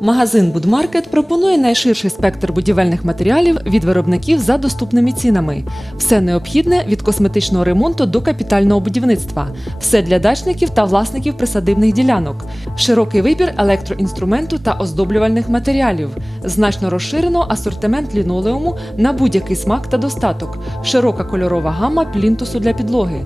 Магазин Будмаркет пропонує найширший спектр будівельних матеріалів від виробників за доступними цінами. Все необхідне від косметичного ремонту до капітального будівництва. Все для дачників та власників присадибних ділянок. Широкий вибір електроінструменту та оздоблювальних матеріалів. Значно розширено асортимент лінолеуму на будь-який смак та достаток. Широка кольорова гама плінтусу для підлоги.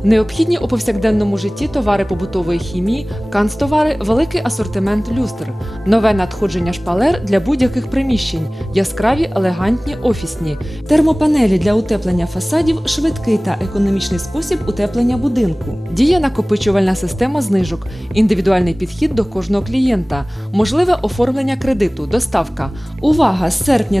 Необхідні у повсякденному житті товари побутової хімії, канцтовари, великий асортимент люстр. Нове надходження шпалер для будь-яких приміщень, яскраві, елегантні, офісні, термопанелі для утеплення фасадів, швидкий та економічний спосіб утеплення будинку. Діє накопичувальна система знижок, індивідуальний підхід до кожного клієнта, можливе оформлення кредиту, доставка. Увага! З серпня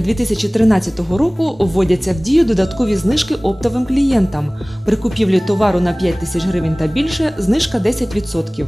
2013 року вводяться в дію додаткові знижки оптовим клієнтам. При купівлі товару на 5 тисяч гривень та більше знижка 10%.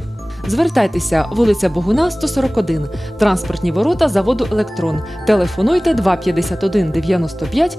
Звертайтеся, вулиця Богуна, 141, транспортні ворота заводу Електрон. Телефонуйте 251 95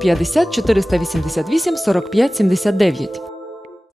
050 488 45 79.